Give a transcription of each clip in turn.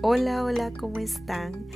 Hola, hola, ¿cómo están?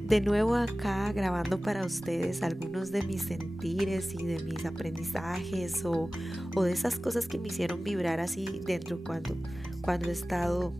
De nuevo acá grabando para ustedes algunos de mis sentires y de mis aprendizajes o, de esas cosas que me hicieron vibrar así dentro cuando, cuando he estado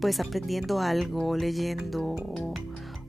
pues aprendiendo algo, leyendo o,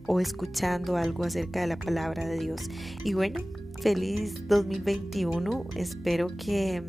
o escuchando algo acerca de la palabra de Dios. Y bueno, feliz 2021. Espero que,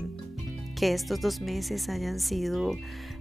que estos dos meses hayan sido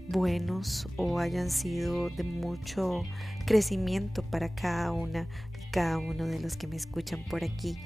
buenos o hayan sido de mucho crecimiento para cada una cada uno de los que me escuchan por aquí.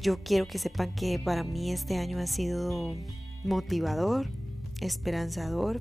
Yo quiero que sepan que para mí este año ha sido motivador, esperanzador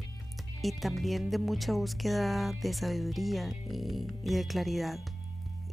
y también de mucha búsqueda de sabiduría y, de claridad.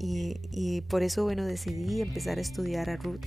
Y, por eso, bueno, decidí empezar a estudiar a Ruth.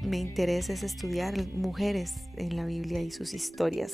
me interesa es estudiar mujeres en la Biblia y sus historias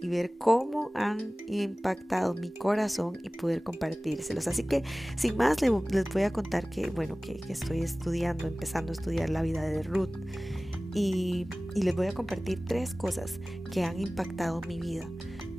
y ver cómo han impactado mi corazón y poder compartírselos. Así que sin más les voy a contar que, bueno, que, estoy estudiando, empezando a estudiar la vida de Ruth. Y, y les voy a compartir tres cosas que han impactado mi vida.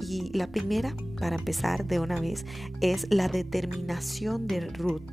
Y la primera, para empezar de una vez, es la determinación de Ruth.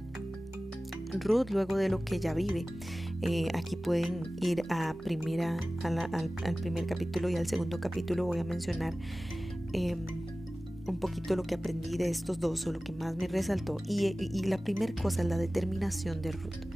Ruth, luego de lo que ella vive, eh, aquí pueden ir a primera, al, primer capítulo y al segundo capítulo. Voy a mencionar em, un poquito lo que aprendí de estos dos o lo que más me resaltó. Y, la primera cosa es la determinación de Ruth.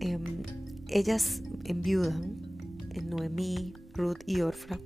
Em, ellas enviudan, en Noemí, Ruth y Orfra.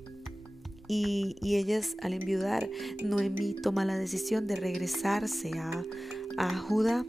Y, y, ellas al enviudar, Noemí toma la decisión de regresarse a, a Judá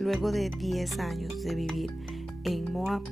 luego de 10 años de vivir en Moab.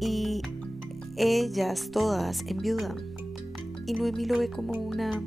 Y ellas todas enviudan. Y Noemí lo ve como una,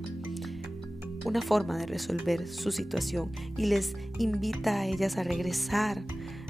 una forma de resolver su situación y les invita a ellas a regresar,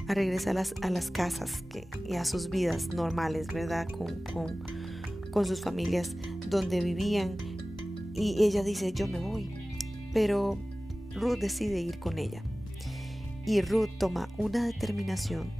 a regresar a las, casas que, y a sus vidas normales, ¿verdad? Con, con sus familias donde vivían. Y ella dice, yo me voy. Pero Ruth decide ir con ella. Y Ruth toma una determinación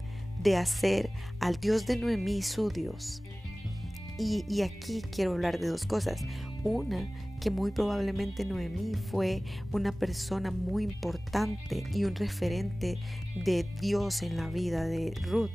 de hacer al Dios de Noemí su Dios. Y, aquí quiero hablar de dos cosas. Una, que muy probablemente Noemí fue una persona muy importante y un referente de Dios en la vida de Ruth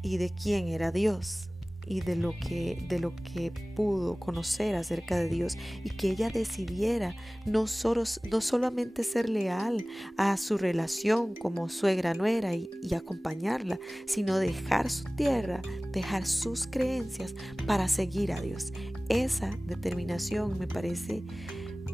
y de quién era Dios y de lo que de lo que pudo conocer acerca de Dios y que ella decidiera no, solo, no solamente ser leal a su relación como suegra nuera y, y acompañarla, sino dejar su tierra, dejar sus creencias para seguir a Dios. Esa determinación me parece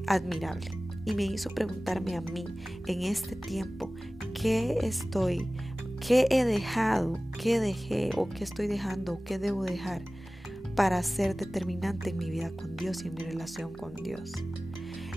admirable y me hizo preguntarme a mí en este tiempo, ¿qué estoy ¿Qué he dejado? ¿Qué dejé? ¿O qué estoy dejando? qué debo dejar para ser determinante en mi vida con Dios y en mi relación con Dios?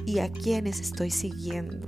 ¿Y a quienes estoy siguiendo?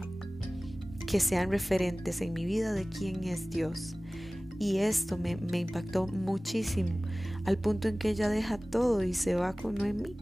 Que sean referentes en mi vida de quién es Dios. Y esto me, me impactó muchísimo, al punto en que ella deja todo y se va con Noemí.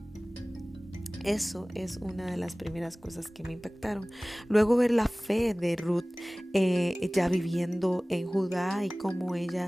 Eso es una de las primeras cosas que me impactaron. Luego ver la fe de Ruth eh, ya viviendo en Judá y cómo ella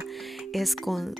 es con,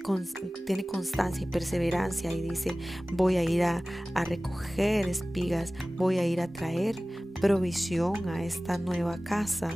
tiene constancia y perseverancia y dice voy a ir a, recoger espigas, voy a ir a traer provisión a esta nueva casa.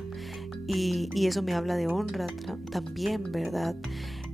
Y, eso me habla de honra también, ¿verdad?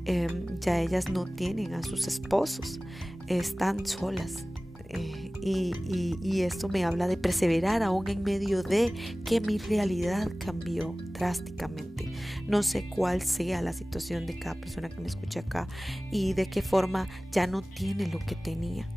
Em, ya ellas no tienen a sus esposos, están solas. Eh, y, esto me habla de perseverar aún en medio de que mi realidad cambió drásticamente. No sé cuál sea la situación de cada persona que me escucha acá y de qué forma ya no tiene lo que tenía.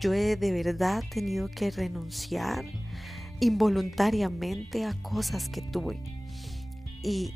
Yo he de verdad tenido que renunciar involuntariamente a cosas que tuve y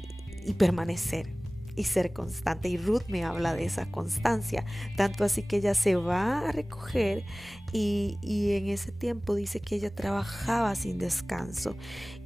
permanecer y ser constante. Y Ruth me habla de esa constancia, tanto así que ella se va a recoger y, en ese tiempo dice que ella trabajaba sin descanso.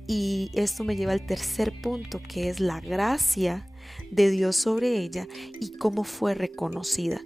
Y esto me lleva al tercer punto, que es la gracia de Dios sobre ella y cómo fue reconocida.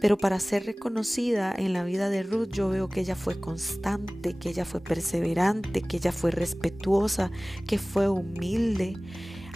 Pero para ser reconocida en la vida de Ruth, yo veo que ella fue constante, que ella fue perseverante, que ella fue respetuosa, que fue humilde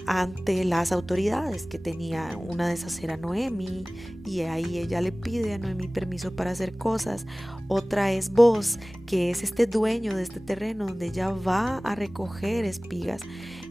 ante las autoridades que tenía. Una de esas era Noemi y ahí ella le pide a Noemi permiso para hacer cosas. Otra es Vos, que es este dueño de este terreno donde ella va a recoger espigas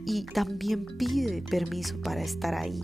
y también pide permiso para estar ahí.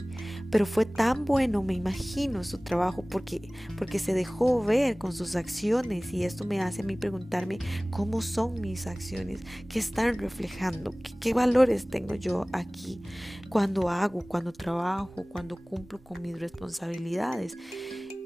Pero fue tan bueno, me imagino, su trabajo porque, porque se dejó ver con sus acciones y esto me hace a mí preguntarme cómo son mis acciones, qué están reflejando, qué, qué valores tengo yo aquí cuando hago, cuando trabajo, cuando cumplo con mis responsabilidades.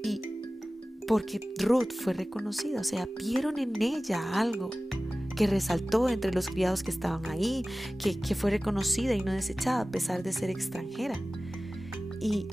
Y porque Ruth fue reconocida, o sea, vieron en ella algo que resaltó entre los criados que estaban ahí, que, fue reconocida y no desechada a pesar de ser extranjera. Y,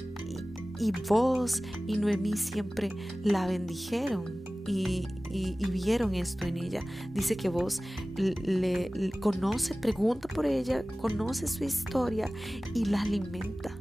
y, vos y Noemí siempre la bendijeron y, vieron esto en ella. Dice que vos le, conoce, pregunta por ella, conoce su historia y la alimenta,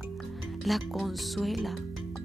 la consuela,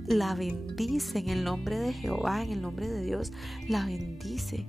la bendice en el nombre de Jehová, en el nombre de Dios, la bendice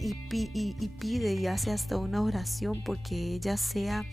y, pide y hace hasta una oración porque ella sea,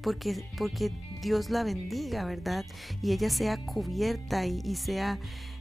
porque, porque Dios la bendiga, ¿verdad? Y ella sea cubierta y, sea,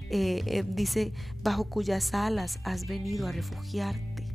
eh, eh, dice, bajo cuyas alas has venido a refugiarte.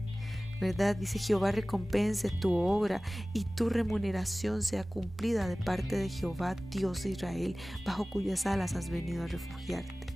¿verdad? Dice Jehová recompense tu obra y tu remuneración sea cumplida de parte de Jehová, Dios de Israel, bajo cuyas alas has venido a refugiarte.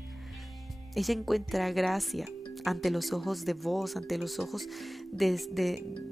Ella encuentra gracia ante los ojos de vos, ante los ojos de,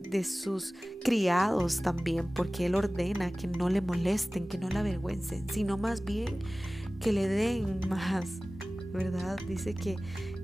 de, sus criados también, porque Él ordena que no le molesten, que no la avergüencen, sino más bien que le den más, ¿verdad? Dice que,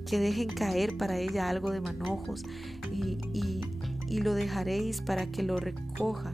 que dejen caer para ella algo de manojos y, y, y lo dejaréis para que lo recoja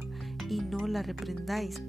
y no la reprendáis.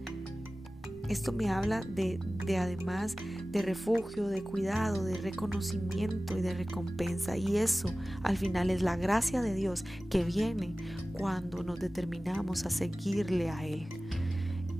Esto me habla de, de además de refugio, de cuidado, de reconocimiento y de recompensa. Y eso al final es la gracia de Dios que viene cuando nos determinamos a seguirle a Él.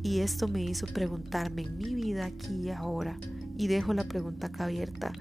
Y esto me hizo preguntarme en mi vida aquí y ahora, y dejo la pregunta acá abierta,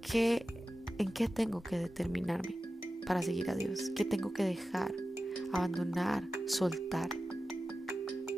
¿qué, ¿en qué tengo que determinarme para seguir a Dios? ¿Qué tengo que dejar, abandonar, soltar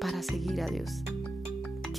para seguir a Dios?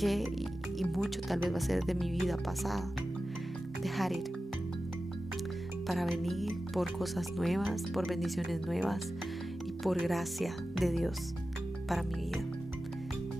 y, mucho tal vez va a ser de mi vida pasada, dejar ir para venir por cosas nuevas, por bendiciones nuevas y por gracia de Dios para mi vida.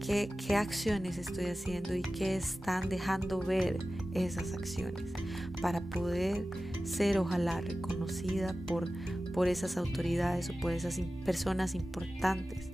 ¿Qué, ¿Qué, acciones estoy haciendo y qué están dejando ver esas acciones para poder ser ojalá reconocida por, por esas autoridades o por esas personas importantes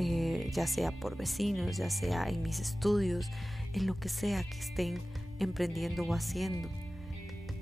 eh, ya sea por vecinos, ya sea en mis estudios, en lo que sea que estén emprendiendo o haciendo.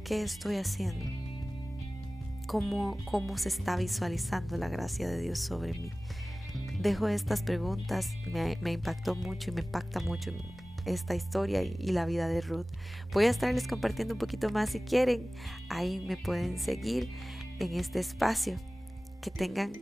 ¿Qué estoy haciendo? ¿Cómo, cómo se está visualizando la gracia de Dios sobre mí? Dejo estas preguntas, me, impactó mucho y me impacta mucho esta historia y, y, la vida de Ruth. Voy a estarles compartiendo un poquito más si quieren. Ahí me pueden seguir en este espacio. Que tengan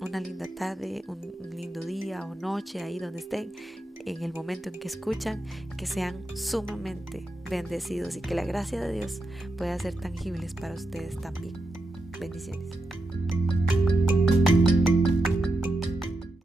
una linda tarde, un, lindo día o noche ahí donde estén, en el momento en que escuchan, que sean sumamente bendecidos y que la gracia de Dios pueda ser tangibles para ustedes también. Bendiciones.